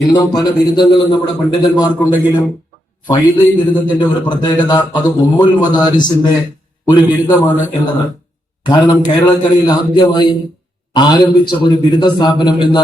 ഇന്നും പല ബിരുദങ്ങളും നമ്മുടെ പണ്ഡിതന്മാർക്കുണ്ടെങ്കിലും ഫൈദി ബിരുദത്തിന്റെ ഒരു പ്രത്യേകത അത് ഉമ്മുൽ മദാരിസിന്റെ ഒരു ബിരുദമാണ് എന്നതാണ് കാരണം കേരളക്കരയിൽ ആദ്യമായി ആരംഭിച്ച ഒരു ബിരുദ സ്ഥാപനം എന്ന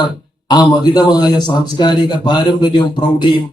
ആ മതിതമായ സാംസ്കാരിക പാരമ്പര്യവും പ്രൗഢിയും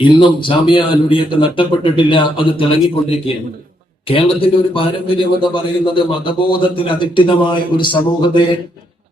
ഇന്നും ജാമ്യ അനുടിയൊക്കെ നഷ്ടപ്പെട്ടിട്ടില്ല അത് തിളങ്ങിക്കൊണ്ടിരിക്കുകയാണ്. കേരളത്തിന്റെ ഒരു പാരമ്പര്യം എന്ന് പറയുന്നത് മതബോധത്തിൽ അധിഷ്ഠിതമായ ഒരു സമൂഹത്തെ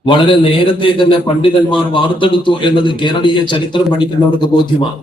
വളരെ നേരത്തെ തന്നെ പണ്ഡിതന്മാർ വാർത്തെടുത്തു എന്നത് കേരളീയ ചരിത്രം പഠിക്കുന്നവർക്ക് ബോധ്യമാണ്.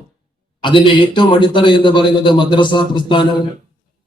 അതിന്റെ ഏറ്റവും അടിത്തറ എന്ന് പറയുന്നത് മദ്രസ പ്രസ്ഥാനം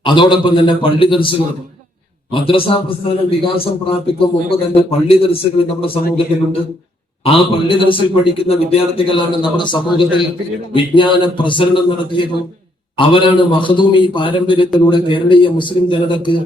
അതോടൊപ്പം തന്നെ പള്ളി ദർശകളും മദ്രസ പ്രസ്ഥാനം വികാസം പ്രാപിക്കും മുമ്പ് തന്നെ പള്ളി ദർശകൾ നമ്മുടെ സമൂഹത്തിലുണ്ട്. ആ പള്ളി ദർശയിൽ പഠിക്കുന്ന വിദ്യാർത്ഥികളാണ് നമ്മുടെ സമൂഹത്തിൽ വിജ്ഞാന പ്രസരണം നടത്തിയത്. അവരാണ് മഹദൂമി പാരമ്പര്യത്തിലൂടെ കേരളീയ മുസ്ലിം ജനതക്ക്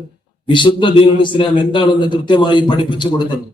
വിശുദ്ധ ദീനുൽ ഇസ്ലാം എന്താണെന്ന് കൃത്യമായി പഠിപ്പിച്ചു കൊടുത്തത്.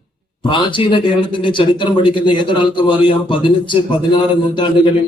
പ്രാചീന കേരളത്തിന്റെ ചരിത്രം പഠിക്കുന്ന ഏതൊരാൾക്കും അറിയാം. പതിനഞ്ച് പതിനാറ് നൂറ്റാണ്ടുകളിൽ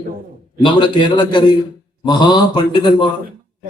നമ്മുടെ കേരളക്കരയിൽ മഹാപണ്ഡിതന്മാർ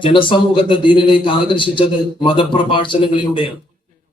ജനസമൂഹത്തെ ദീനിലേക്ക് ആകർഷിച്ചത് മതപ്രഭാഷണങ്ങളിലൂടെയാണ്.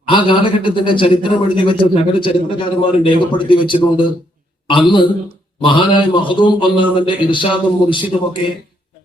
ആ കാലഘട്ടത്തിന്റെ ചരിത്രം എഴുതി വെച്ച സകല ചരിത്രകാരന്മാരും രേഖപ്പെടുത്തി വെച്ചിട്ടുണ്ട്. അന്ന് മഹാനായ മഹദൂം ഒന്നാമന്റെ ഇർഷാദും മുർഷിദും ഒക്കെ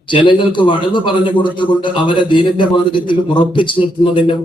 ജനങ്ങൾക്ക് വഴന്ന് പറഞ്ഞു കൊടുത്തുകൊണ്ട് അവരെ ദീനന്റെ മാർഗത്തിൽ ഉറപ്പിച്ചു നിർത്തുന്നതിനും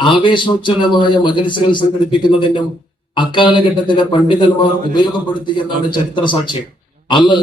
ആവേശോജ്വലമായ മജലിസുകൾ സംഘടിപ്പിക്കുന്നതിനും അക്കാലഘട്ടത്തിലെ പണ്ഡിതന്മാർ ഉപയോഗപ്പെടുത്തി എന്നാണ് ചരിത്ര സാക്ഷ്യം അന്ന്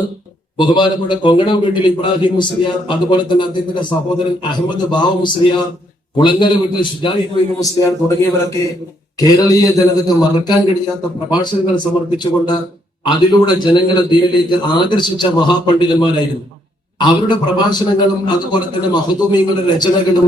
ബഹുമാനപ്പെട്ട കൊങ്കണം വീട്ടിൽ ഇബ്രാഹിം മുസ്ലിയാർ അതുപോലെ തന്നെ അദ്ദേഹത്തിന്റെ സഹോദരൻ അഹമ്മദ് ബാവ മുസ്ലിയാർ കുളങ്കര വീട്ടിൽ ഷുജാഹിബീൻ മുസ്ലിയാർ തുടങ്ങിയവരൊക്കെ കേരളീയ ജനതയ്ക്ക് മറക്കാൻ കഴിയാത്ത പ്രഭാഷണങ്ങൾ സമർപ്പിച്ചുകൊണ്ട് അതിലൂടെ ജനങ്ങളെ ദീനിലേക്ക് ആകർഷിച്ച മഹാപണ്ഡിതന്മാരായിരുന്നു. അവരുടെ പ്രഭാഷണങ്ങളും അതുപോലെ തന്നെ മഹത്വമീങ്ങളുടെ രചനകളും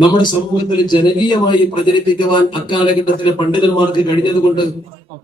നമ്മുടെ സമൂഹത്തിൽ ജനകീയമായി പ്രചരിപ്പിക്കുവാൻ അക്കാലഘട്ടത്തിലെ പണ്ഡിതന്മാർക്ക് കഴിഞ്ഞതുകൊണ്ട്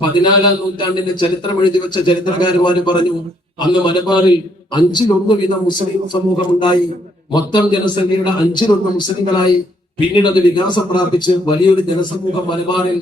പതിനാലാം നൂറ്റാണ്ടിന്റെ ചരിത്രം എഴുതി വെച്ച ചരിത്രകാരന്മാര് പറഞ്ഞു അന്ന് മലബാറിൽ അഞ്ചിലൊന്ന് വീതം മുസ്ലിം സമൂഹം ഉണ്ടായി മൊത്തം ജനസംഖ്യയുടെ അഞ്ചിലൊന്ന് മുസ്ലിങ്ങളായി. പിന്നീട് അത് വികാസം പ്രാപിച്ച് വലിയൊരു ജനസമൂഹം മലബാറിൽ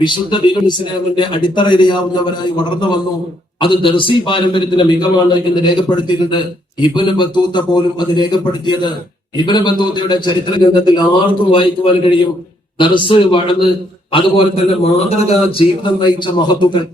വിശുദ്ധ ദീനുൽ സ്നേഹത്തിന്റെ അടിത്തറയിലെയാവുന്നവരായി വളർന്നു വന്നു. അത് ദർസി പാരമ്പര്യത്തിന്റെ മികവാണ് എന്ന് രേഖപ്പെടുത്തിയിട്ടുണ്ട്. ഇബന് ബത്തൂത്ത പോലും അത് രേഖപ്പെടുത്തിയത്. ഇബന് ബത്തൂത്തയുടെ ചരിത്ര ഗ്രന്ഥത്തിൽ ആർക്കും വായിക്കുവാൻ കഴിയും. ദർസ് വളർന്ന് അതുപോലെ തന്നെ മാതൃകാ ജീവിതം നയിച്ച മഹത്വങ്ങൾ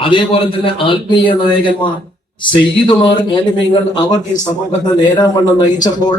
അതേപോലെ തന്നെ ആത്മീയ നായകന്മാർ സയ്യിദുമാർ ഏലിമീങ്ങൾ അവർ ഈ സമൂഹത്തെ നേരാവണ്ണം നയിച്ചപ്പോൾ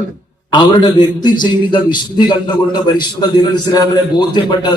അവരുടെ വ്യക്തി ജീവിത വിശുദ്ധി കണ്ടുകൊണ്ട് പരിശുദ്ധ ദീനുൽ ഇസ്ലാമിനെ ബോധ്യപ്പെട്ട്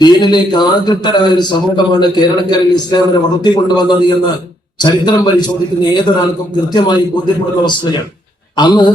ദീനിലേക്ക് ആകൃഷ്ടരായ ഒരു സമൂഹമാണ് കേരളക്കരയിൽ ഇസ്ലാമിനെ വളർത്തിക്കൊണ്ടുവന്നത് എന്ന് ചരിത്രം പരിശോധിക്കുന്ന ഏതൊരാൾക്കും കൃത്യമായി ബോധ്യപ്പെടുന്ന വസ്തുതയാണ് അന്ന്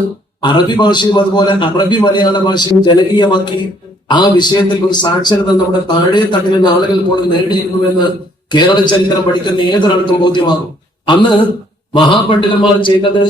അറബി ഭാഷയും അതുപോലെ അറബി മലയാള ഭാഷയും ജനകീയമാക്കി ആ വിഷയത്തിൽ ഒരു സാക്ഷരത നമ്മുടെ താഴെ തട്ടിലുള്ള ആളുകൾ പോലും നേടിയിരുന്നു എന്ന് കേരള ചരിത്രം പഠിക്കുന്ന ഏതൊരാൾക്കും ബോധ്യമാകും. അന്ന് മഹാപണ്ഡിതന്മാർ ചെയ്തത്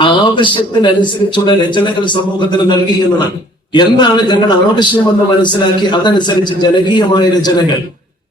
ആവശ്യത്തിനനുസരിച്ചുള്ള രചനകൾ സമൂഹത്തിന് നൽകി എന്നതാണ്. എന്താണ് ഞങ്ങളുടെ ആവശ്യമെന്ന് മനസ്സിലാക്കി അതനുസരിച്ച് ജനകീയമായ രചനകൾ.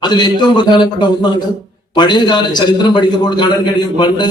അതിൽ ഏറ്റവും പ്രധാനപ്പെട്ട ഒന്നാണ് പഴയകാല ചരിത്രം പഠിക്കുമ്പോൾ കാണാൻ കഴിയും പണ്ട്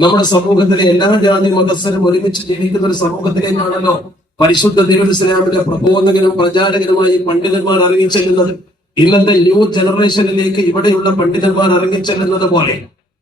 നമ്മുടെ സമൂഹത്തിലെ എല്ലാ ജാതി മതസ്ഥരും ഒരുമിച്ച് ജീവിക്കുന്ന ഒരു സമൂഹത്തിലേക്കാണല്ലോ പരിശുദ്ധ ദൈവസ്ലാമിന്റെ പ്രബോധകനും പ്രചാരകനുമായി പണ്ഡിതന്മാർ ഇറങ്ങിച്ചെല്ലുന്നത്. ഇന്നത്തെ ന്യൂ ജനറേഷനിലേക്ക് ഇവിടെയുള്ള പണ്ഡിതന്മാർ ഇറങ്ങിച്ചെല്ലുന്നത് പോലെ.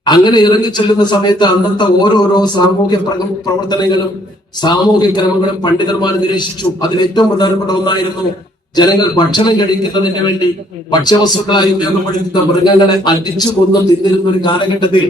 അങ്ങനെ ഇറങ്ങിച്ചെല്ലുന്ന സമയത്ത് അന്നത്തെ ഓരോരോ സാമൂഹ്യ പ്രവർത്തനങ്ങളും സാമൂഹ്യ ക്രമങ്ങളും പണ്ഡിതന്മാർ നിരീക്ഷിച്ചു. അതിൽ ഏറ്റവും പ്രധാനപ്പെട്ട ഒന്നായിരുന്നു ജനങ്ങൾ ഭക്ഷണം കഴിക്കുന്നതിന് വേണ്ടി ഭക്ഷ്യവസ്തുക്കളായി ഉപയോഗപ്പെടുത്തുന്ന മൃഗങ്ങളെ അടിച്ചു കൊന്ന് തിന്നിരുന്ന ഒരു കാലഘട്ടത്തിൽ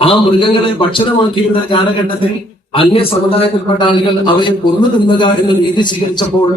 ആ മൃഗങ്ങളെ ഭക്ഷണമാക്കിയിരുന്ന കാലഘട്ടത്തിൽ അന്യ സമുദായത്തിൽപ്പെട്ട ആളുകൾ അവയെ കൊന്നു തിന്നുക എന്ന രീതി സ്വീകരിച്ചപ്പോൾ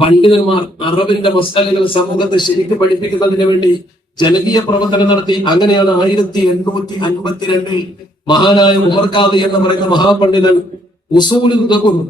പണ്ഡിതന്മാർ അറബിന്റെ മസാലകൾ സമൂഹത്തെ ശരിക്കും പഠിപ്പിക്കുന്നതിന് വേണ്ടി ജനകീയ പ്രവർത്തനം നടത്തി. അങ്ങനെയാണ് ആയിരത്തി എണ്ണൂറ്റി അൻപത്തിരണ്ടിൽ മഹാനായ ഉമർഖാദി എന്ന് പറയുന്ന മഹാപണ്ഡിതൻ ഉസൂലുൽ നബുഹ്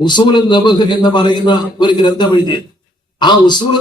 ഉസൂലുൽ എന്ന് പറയുന്ന ഒരു ഗ്രന്ഥം എഴുതി ആ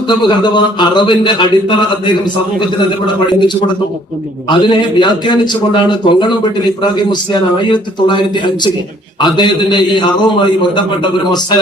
നബുഹ് അഥവാ അറബിന്റെ അടിത്തറ അദ്ദേഹം സമൂഹത്തിന് അതിലൂടെ പഠിപ്പിച്ചു കൊടുത്തു അതിനെ വ്യാഖ്യാനിച്ചുകൊണ്ടാണ് കൊങ്കണംപെട്ടിൽ ഇബ്രാഹിം മുസ്ലിയാൻ ആയിരത്തി തൊള്ളായിരത്തി അഞ്ചിൽ അദ്ദേഹത്തിന്റെ ഈ അറവുമായി ബന്ധപ്പെട്ട ഒരു മസല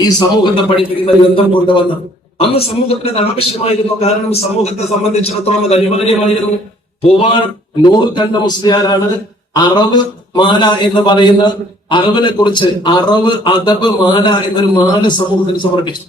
ഈ സമൂഹത്തെ പഠിപ്പിക്കുന്ന ഗ്രന്ഥം കൊണ്ടുവന്നത്. അന്ന് സമൂഹത്തിന് ആവശ്യമായിരുന്നു കാരണം സമൂഹത്തെ സംബന്ധിച്ചിടത്തോളം അനിവാര്യമായിരുന്നു. പോവാൻ നൂറ് കണ്ട മുസ്ലിയാരാണ്. അറബ് മാല എന്ന് പറയുന്ന അറവിനെ കുറിച്ച് അറവ് അദബ് മാല എന്നൊരു മാല സമൂഹത്തിന് സമർപ്പിച്ചു.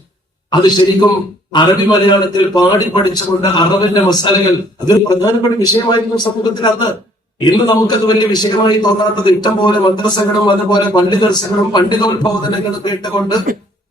അത് ശരിക്കും അറബി മലയാളത്തിൽ പാടി പഠിച്ചുകൊണ്ട് അറബിന്റെ മസാലകൾ അതൊരു പ്രധാനപ്പെട്ട വിഷയമായിരുന്നു സമൂഹത്തിൽ അന്ന്. ഇന്ന് നമുക്കത് വലിയ വിഷയമായി തോന്നാത്തത് ഇഷ്ടം പോലെ മദ്രസകളും അതുപോലെ പണ്ഡിതർസകളും പണ്ഡിതോത്ബോധനങ്ങളും കേട്ടുകൊണ്ട്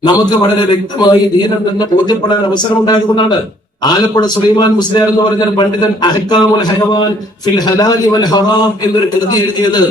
നമുക്ക് വളരെ വ്യക്തമായി ദീനം തന്നെ ബോധ്യപ്പെടാൻ അവസരം ഉണ്ടായതുകൊണ്ടാണ് ആലപ്പുഴ സുലൈമാൻ മുസ്ലിയാർ എന്ന് പറഞ്ഞ പണ്ഡിതൻ അഹ്കാമുൽ ഹയവാൻ ഫിൽ ഹലാലി വൽ ഹറാം എന്നൊരു കൃതി എഴുതിയത്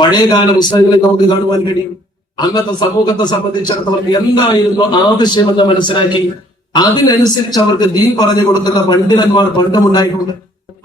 പഴയകാല പുസ്തകങ്ങളിൽ നമുക്ക് കാണുവാൻ കഴിയും. അന്നത്തെ സമൂഹത്തെ സംബന്ധിച്ചിടത്തോളം എന്തായിരുന്നു ആവശ്യമെന്ന് മനസ്സിലാക്കി? അതിനനുസരിച്ച് അവർക്ക് ദീൻ പറഞ്ഞു കൊടുക്കുന്ന പണ്ഡിതന്മാർ പണ്ടുമുണ്ടായിട്ടുണ്ട്.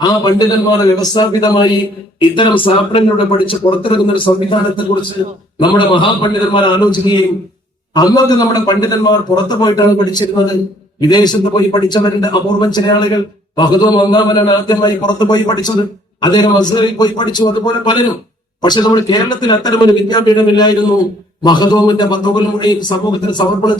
ആ പണ്ഡിതന്മാർ വ്യവസ്ഥാപിതമായി ഇത്തരം സാപ്നങ്ങളുടെ പഠിച്ച് പുറത്തിറങ്ങുന്ന ഒരു സംവിധാനത്തെ കുറിച്ച് നമ്മുടെ മഹാപണ്ഡിതന്മാർ ആലോചിക്കുകയും അന്നൊക്കെ നമ്മുടെ പണ്ഡിതന്മാർ പുറത്തു പോയിട്ടാണ് പഠിച്ചിരുന്നത്. വിദേശത്ത് പോയി പഠിച്ചവരുടെ അപൂർവം ചില ആളുകൾ. ബഹദൂം ഒന്നാമനാണ് ആദ്യമായി പുറത്തു പോയി പഠിച്ചത്. അദ്ദേഹം അസറിൽ പോയി പഠിച്ചു അതുപോലെ പലരും. പക്ഷെ നമ്മുടെ കേരളത്തിൽ അത്തരമൊരു വിദ്യാപീഠമില്ലായിരുന്നു. മഹദൂമിന്റെ മതകുലമുടെയും സമൂഹത്തിന് സമർപ്പണം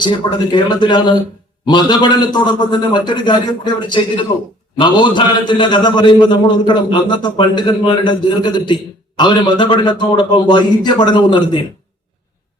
ചെയ്യപ്പെട്ടത് കേരളത്തിലാണ്. മതപഠനത്തോടൊപ്പം തന്നെ മറ്റൊരു കാര്യം കൂടി അവർ ചെയ്തിരുന്നു. നവോത്ഥാനത്തിന്റെ കഥ പറയുമ്പോൾ നമ്മൾ ഓർക്കണം അന്നത്തെ പണ്ഡിതന്മാരുടെ ദീർഘദൃഷ്ടി. അവർ മതപഠനത്തോടൊപ്പം വൈദ്യ പഠനവും നടത്തി.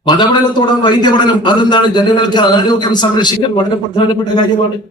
മതപഠനത്തോടൊപ്പം വൈദ്യ പഠനം അതെന്താണ്? ജനങ്ങൾക്ക് ആരോഗ്യം സംരക്ഷിക്കാൻ വളരെ പ്രധാനപ്പെട്ട കാര്യമാണ്.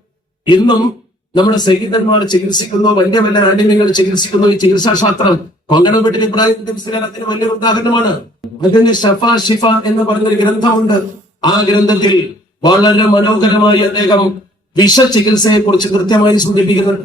ഇന്നും നമ്മുടെ സൈനികന്മാർ ചികിത്സിക്കുന്നു വലിയ വലിയ ആനിമ്യങ്ങൾ ചികിത്സിക്കുന്നു ഈ ചികിത്സാശാസ്ത്രം കൊങ്കണപ്പെട്ടി ഇബ്രാഹിം അതിന് വലിയ ഉദാഹരണമാണ്. അതിന് ഷഫ ഷിഫ എന്ന് പറഞ്ഞൊരു ഗ്രന്ഥമുണ്ട്. ആ ഗ്രന്ഥത്തിൽ വളരെ മനോഹരമായി അദ്ദേഹം വിഷ ചികിത്സയെ കുറിച്ച് കൃത്യമായി സൂചിപ്പിക്കുന്നുണ്ട്.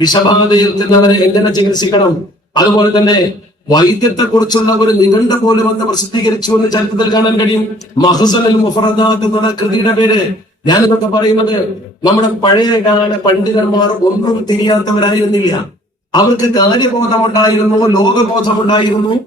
വിഷബാധയിൽ നിന്നവരെ എങ്ങനെ ചികിത്സിക്കണം? അതുപോലെ തന്നെ വൈദ്യത്തെ കുറിച്ചുള്ള ഒരു നിഘണ്ട പോലും അന്ന് പ്രസിദ്ധീകരിച്ചു എന്ന് ചരിത്രത്തിൽ കാണാൻ കഴിയും. മഹസനൽ മുഫറദാത്ത് എന്ന കൃതിയുടെ പേര് ഞാനിതൊക്കെ പറയുന്നത് നമ്മുടെ പഴയ കാല പണ്ഡിതന്മാർ ഒന്നും തിരിയാത്തവരായിരുന്നില്ല. അവർക്ക് കാര്യബോധമുണ്ടായിരുന്നു ലോകബോധമുണ്ടായിരുന്നു.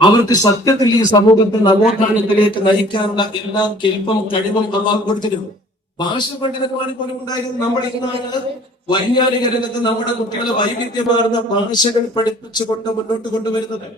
അവർക്ക് സത്യത്തിൽ ഈ സമൂഹത്തെ നവോത്ഥാനത്തിലേക്ക് നയിക്കാനുള്ള എല്ലാ കെൽപ്പും കഴിവും അള്ളാഹു കൊടുത്തിരുന്നു. ഭാഷ പണ്ഡിതന്മാരെ പോലും ഉണ്ടായിരുന്നു നമ്മൾ ഇന്നാണ്. വൈജ്ഞാനിക രംഗത്ത് നമ്മുടെ കുട്ടികളെ വൈവിധ്യമാർന്ന ഭാഷകൾ പഠിപ്പിച്ചുകൊണ്ട് മുന്നോട്ട് കൊണ്ടുവരുന്നത്.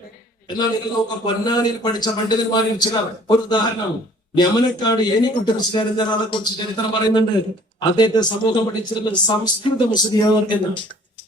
എന്നാൽ ഇത് നോക്കാം പൊന്നാനിയിൽ പഠിച്ച പണ്ഡിതന്മാരിൽ ചിലർ. ഒരു ഉദാഹരണം. യമനക്കാട് ഏനിക്കുട്ടി മുസ്ലിയാർ എന്ന ആളെ കുറിച്ച് ചരിത്രം പറയുന്നുണ്ട്. അദ്ദേഹത്തെ സമൂഹം പഠിച്ചിരുന്ന സംസ്കൃത മുസ്ലിയാർ എന്ന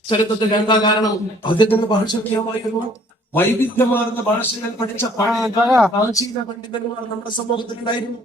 ചരിത്രത്തിൽ രണ്ടാം കാരണം അദ്ദേഹത്തിന്റെ ഭാഷ വൈവിധ്യമാർന്ന ഭാഷകൾ പഠിച്ച പഴയ പ്രാചീന പണ്ഡിതന്മാർ നമ്മുടെ സമൂഹത്തിലുണ്ടായിരുന്നു.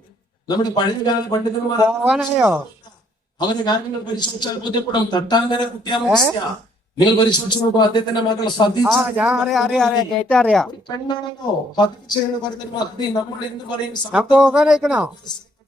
നമ്മുടെ പഴയകാല പണ്ഡിതന്മാർ അവരുടെ കാര്യങ്ങൾ പരിശോധിച്ചാൽ ബോധ്യപ്പെടും. തട്ടാങ്കര കുട്ടിയാമസ്യ നിങ്ങൾ പരിശോധിച്ചു അദ്ദേഹത്തിന്റെ മകൾ പെണ്ണാണല്ലോ സതീശ എന്ന് പറയുന്ന മഹതി നമ്മൾ എന്ന് പറയും നമുക്ക് പോകാനായിക്കണോ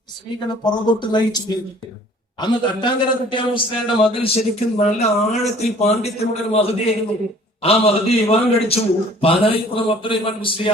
സ്ത്രീകളെ പുറകോട്ട് നയിച്ചു അന്ന് തട്ടാങ്കര കുട്ടിയാമസ്യയുടെ മകൾ ശരിക്കും നല്ല ആഴത്തിൽ പാണ്ഡിത്യമുള്ള ഒരു മഹതിയായിരുന്നു. ആ മഹതി വിവാഹം കഴിച്ചു. പാനായിക്കുളം അബ്ദുറഹ്മാൻ മുസ്ലിയ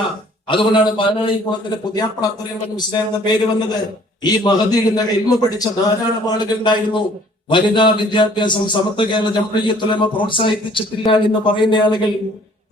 അതുകൊണ്ടാണ് പാനായിക്കുളത്തിന്റെ പുതിയാപ്പള അത്രയും മുസ്ലിയ എന്ന പേര് വന്നത്. ഈ മഹതിയിൽ നിന്ന് ഇൽമ പഠിച്ച ധാരാളം ആളുകൾ ഉണ്ടായിരുന്നു. വനിതാ വിദ്യാഭ്യാസം സമത്വ കേരള ജംഹൂരിയത്തുലമ പ്രോത്സാഹിപ്പിച്ചിട്ടില്ല എന്ന് പറയുന്ന ആളുകൾ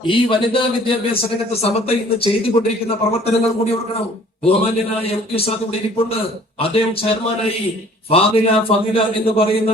ഈ വനിതാ വിദ്യാഭ്യാസ രംഗത്ത് സമത്വ ഇന്ന് ചെയ്തുകൊണ്ടിരിക്കുന്ന പ്രവർത്തനങ്ങൾ കൂടി ഓർക്കണം. ബഹുമാന്യനായ എം പി സാദ് ഇവിടെ ഇരിപ്പുണ്ട്. അദ്ദേഹം ചെയർമാനായി ഫാദില ഫതില എന്ന് പറയുന്ന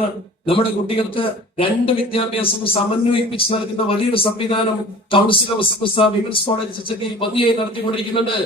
നമ്മുടെ കുട്ടികൾക്ക് രണ്ട് വിദ്യാഭ്യാസം സമന്വയിപ്പിച്ച് നൽകുന്ന വലിയൊരു സംവിധാനം കൗൺസിൽ ഓഫ് വിമൻസ് കോളേജ് ഭംഗിയായി നടത്തിക്കൊണ്ടിരിക്കുന്നുണ്ട്.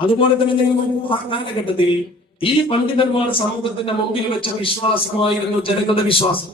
അതുപോലെ തന്നെ നിങ്ങൾ കാലഘട്ടത്തിൽ ഈ പണ്ഡിതന്മാർ സമൂഹത്തിന്റെ മുമ്പിൽ വെച്ച വിശ്വാസമായിരുന്നു ജനങ്ങളുടെ വിശ്വാസം.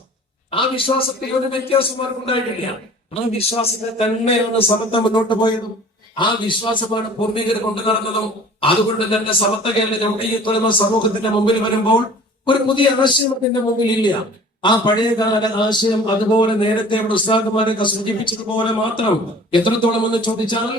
ആ വിശ്വാസത്തിൽ ഒരു വ്യത്യാസമാർക്കുണ്ടായിട്ടില്ല ആ വിശ്വാസത്തെ തന്നെയാണ് സമത്വം മുന്നോട്ട് പോയതും. ആ വിശ്വാസമാണ് പൂർവികർ കൊണ്ടു നടന്നതും. അതുകൊണ്ട് തന്നെ സമത്വ കേരള ജംഹീയത്തുലമ സമൂഹത്തിന്റെ മുമ്പിൽ വരുമ്പോൾ ഒരു പുതിയ ആശയം അതിന്റെ മുമ്പിൽ ഇല്ല ആ പഴയകാല ആശയം അതുപോലെ നേരത്തെ ഉസ്താദുമാരൊക്കെ സൂചിപ്പിച്ചതുപോലെ മാത്രം. എത്രത്തോളം എന്ന് ചോദിച്ചാൽ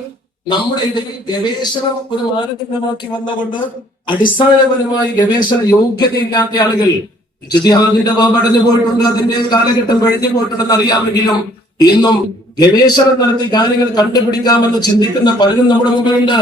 നമ്മുടെ ഇടയിൽ ഗവേഷണം ഒരു മാനദണ്ഡമാക്കി വന്നുകൊണ്ട് അടിസ്ഥാനപരമായി ഗവേഷണ യോഗ്യതയില്ലാത്ത ആളുകൾ ജിതിഹാദിന്റെ പഠനം പോയിട്ടുണ്ട്. അതിന്റെ കാലഘട്ടം കഴിഞ്ഞു പോയിട്ടുണ്ടെന്ന് അറിയാമെങ്കിലും ഇന്നും ഗവേഷണം നടത്തി കാര്യങ്ങൾ കണ്ടുപിടിക്കാമെന്ന് ചിന്തിക്കുന്ന പലരും നമ്മുടെ മുമ്പിലുണ്ട്.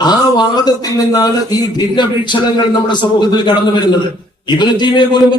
ആ വാദത്തിൽ നിന്നാണ് ഈ ഭിന്ന വീക്ഷണങ്ങൾ നമ്മുടെ സമൂഹത്തിൽ കടന്നു വരുന്നത്. ഇവരുടെ ടീമെ പോലും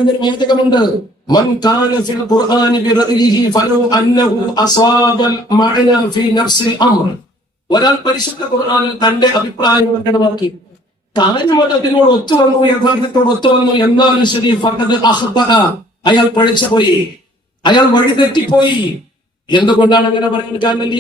ഒരാൾ പരിശുദ്ധ ഖുർആനിൽ തന്റെ അഭിപ്രായം പ്രകടമാക്കി കാര്യമത് അതിനോട് ഒത്തുവന്നു യഥാർത്ഥത്തോട് ഒത്തുവന്നു എന്നാലും ശരി ഫഖദ് അഖ്തഅ അയാൾ പഴിച്ചുപോയി അയാൾ വഴിതെറ്റിപ്പോയി എന്തുകൊണ്ടാണ് അങ്ങനെ പറയാൻ കാരണം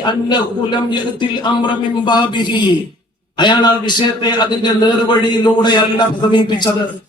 അയാൾ ആ വിഷയത്തെ അതിന്റെ നേർവഴിയിലൂടെയല്ല സമീപിച്ചത്.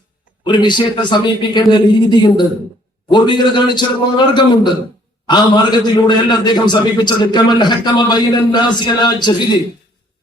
ഒരു വിഷയത്തെ സമീപിക്കേണ്ട രീതിയുണ്ട്. പൂർവികർ കാണിച്ച മാർഗമുണ്ട്. ആ മാർഗത്തിലൂടെയല്ല അദ്ദേഹം സമീപിച്ചത്.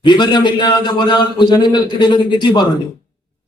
വിവരമില്ലാതെ ഒരാൾ ജനങ്ങൾക്കിടയിൽ ഒരു വിധി പറഞ്ഞു.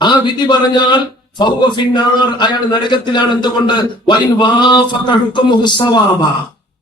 ആ വിധി പറഞ്ഞാൽ അയാൾ നരകത്തിലാണ് എന്തുകൊണ്ട്.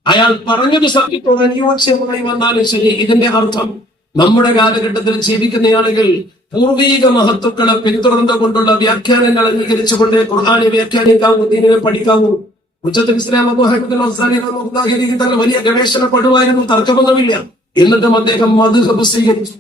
അയാൾ പറഞ്ഞത് സത്യത്തോട് അനുയോജ്യമായി വന്നാലും ശരി. ഇതിന്റെ അർത്ഥം നമ്മുടെ കാലഘട്ടത്തിൽ ജീവിക്കുന്ന ആളുകൾ പൂർവീക മഹത്വക്കളെ പിന്തുടർന്നുകൊണ്ടുള്ള വ്യാഖ്യാനങ്ങൾ അംഗീകരിച്ചുകൊണ്ട് ഖുർആാനെ വ്യാഖ്യാനിക്കാവൂ ദീനിനെ പഠിക്കാവൂ. ഉച്ചത്തിൽ ഇസ്ലാം അബൂ ഹൈബത്തുൽ അൻസാരി അൻഹു തങ്ങൾ വലിയ ഗവേഷണപ്പെടുവായിരുന്നു തർക്കമൊന്നുമില്ല. എന്നിട്ടും അദ്ദേഹം മധുഹബ് സ്വീകരിച്ചു.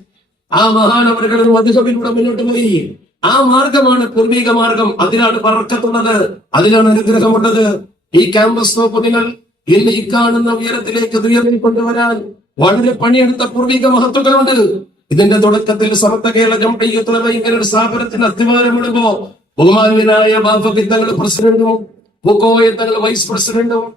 ആ മഹാനവരുകൾ മധുഹബിലൂടെ മുന്നോട്ട് പോയി. ആ മാർഗമാണ് പൂർവിക മാർഗം. അതിനാണ് പറക്കത്തുള്ളത്. അതിനാണ് അനുഗ്രഹമുള്ളത്. ഈ ക്യാമ്പസ് തോപ്പുകൾ ഇന്ന് ഈ കാണുന്ന ഉയരത്തിലേക്ക് ഉയർത്തി കൊണ്ടുവരാൻ വളരെ പണിയെടുത്ത പൂർവിക മഹത്വങ്ങളുണ്ട് ഇതിന്റെ തുടക്കത്തിൽ സമത്ത കേരള ജംഹയ്യത്തുലമ ഇങ്ങനെ ഒരു സ്ഥാപനത്തിന് അധികാരമിടുമ്പോ ബഹുമാനീയനായ ബാഫക്കിത്തങ്ങൾ പ്രസിഡന്റും ബുക്കോയ തങ്ങൾ വൈസ് പ്രസിഡന്റും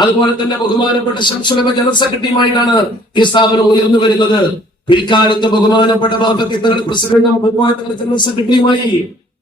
അതുപോലെ തന്നെ ബഹുമാനപ്പെട്ട ശംസുലഭ ജനറൽ സെക്രട്ടറിയുമായിട്ടാണ് ഈ സ്ഥാപനം ഉയർന്നു വരുന്നത്. പിൽക്കാലത്ത് ബഹുമാനപ്പെട്ട ബാഫക്കിത്തങ്ങൾ പ്രസിഡന്റും ബുക്കോയ ജനറൽ സെക്രട്ടറിയുമായി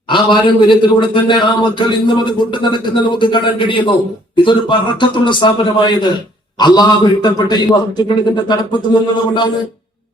ആ പാരമ്പര്യത്തിലൂടെ തന്നെ ആ മക്കൾ ഇന്നും അത് കൊണ്ടു നടക്കുന്ന നമുക്ക് കാണാൻ കഴിയുന്നു. ഇതൊരു പറക്കത്തുള്ള സ്ഥാപനമായത്. അള്ളാഹു ഇഷ്ടപ്പെട്ട ഈ മഹത്വങ്ങൾ ഇതിന്റെ തലപ്പത്ത് നിന്നതുകൊണ്ടാണ്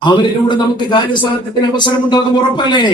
അവരിലൂടെ നമുക്ക് കാര്യസാധ്യത്തിന് അവസരമുണ്ടാകും ഉറപ്പല്ലേ?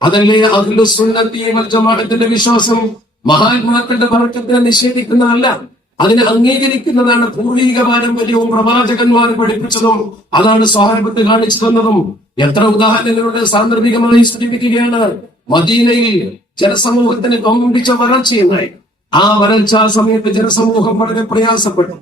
അതല്ലേ അഖിലു സുന്നത്തി വൽ ജമാഅത്തിന്റെ വിശ്വാസം? മഹാത്മാക്കളുടെ വർക്കത്തിനെ നിഷേധിക്കുന്നതല്ല അതിനെ അംഗീകരിക്കുന്നതാണ് പൂർവീക പാരമ്പര്യവും പ്രവാചകന്മാർ പഠിപ്പിച്ചതും അതാണ് സ്വാഹബത്ത് കാണിച്ചു തന്നതും. എത്ര ഉദാഹരണങ്ങളുടെ സാന്ദർഭികമായി സൂചിപ്പിക്കുകയാണ് മദീനയിൽ ജനസമൂഹത്തിന് കൊമ്പിച്ച വരൾച്ചയുണ്ടായി. ആ വരൾച്ച സമയത്ത് ജനസമൂഹം വളരെ പ്രയാസപ്പെട്ടു.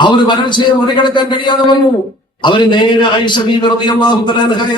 അവർ വരൾച്ചയെ മറികടക്കാൻ കഴിയാതെ വന്നു. അവർ നേരെ ആയിഷ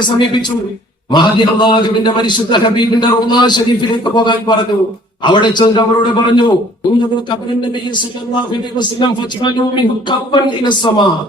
സമീപിച്ചു. മഹദി അള്ളാഹുവിന്റെ പരിശുദ്ധ ഹബീബിന്റെ റൗളാ ഷരീഫിലേക്ക് പോകാൻ പറഞ്ഞു. അവിടെ ചെന്ന് അവരോട് പറഞ്ഞു "ഉന്നത ഖബറിൻ നബി അലൈഹി വസല്ലം ഫജ്അലൂ മിൻഹു ഖബ്ബൻ ഇല സമാ.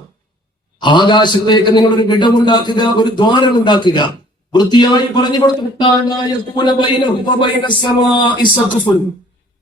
ആകാശത്തേക്ക് നിങ്ങൾ ഒരു ഇടമുണ്ടാക്കുക ഒരു ദ്വാരം ഉണ്ടാക്കുക. വൃത്തിയായി പറഞ്ഞു കൊടുത്തു.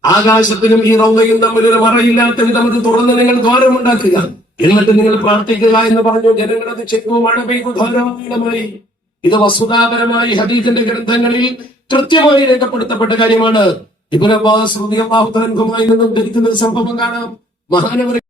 ആകാശത്തിനും ഈ റൗവയും തമ്മിൽ ഒരു മറയില്ലാത്ത വിധം അത് തുറന്ന് നിങ്ങൾ ദ്വാരം ഉണ്ടാക്കുക. എന്നിട്ട് നിങ്ങൾ പ്രാർത്ഥിക്കുക എന്ന് പറഞ്ഞു ജനങ്ങൾ അത് ചെയ്തു മഴ പെയ്തു ധാരാളമായി. ഇത് വസ്തുതാപരമായി ഹദീസിന്റെ ഗ്രന്ഥങ്ങളിൽ കൃത്യമായി രേഖപ്പെടുത്തപ്പെട്ട കാര്യമാണ്. അബ്ബാസ് റളിയല്ലാഹു തആല അൻഹുമായി നിന്നും ധരിക്കുന്ന സംഭവം കാണാം. മഹാനവർ